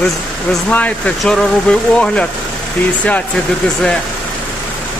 ви, ви знаєте, вчора робив огляд 50 ДДЗ.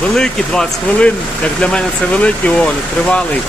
Великий 20 хвилин, як для мене це великий огляд, тривалий.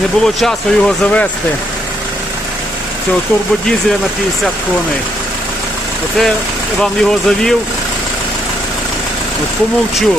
Не було часу його завести. Цього турбодізеля на 50 коней. Оце я вам його завів. От помовчу.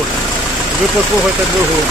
Ви послухайте двигун.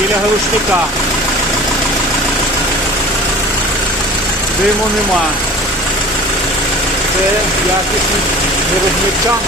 Біля глушника. Диму нема. Це якісний виробник чанка.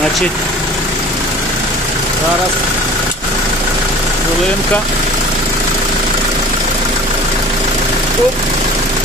Значить, зараз хвилинка. Оп,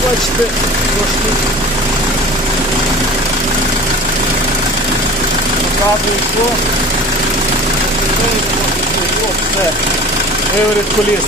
бачите, трошки показую, що Оп, все, виворіт коліс.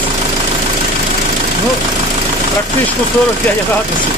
Ну, практично 45 градусів.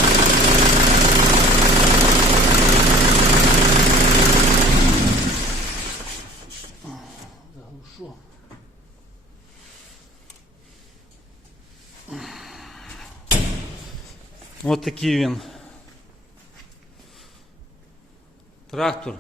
Заглушу. Ось такий він. Трактор.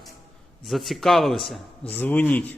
Зацікавилися, дзвоніть.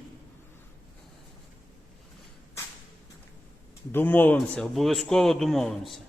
Домовимося, обов'язково домовимося.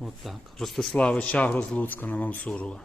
Отак. Ростислава Чагро з Луцька на Мамсурова.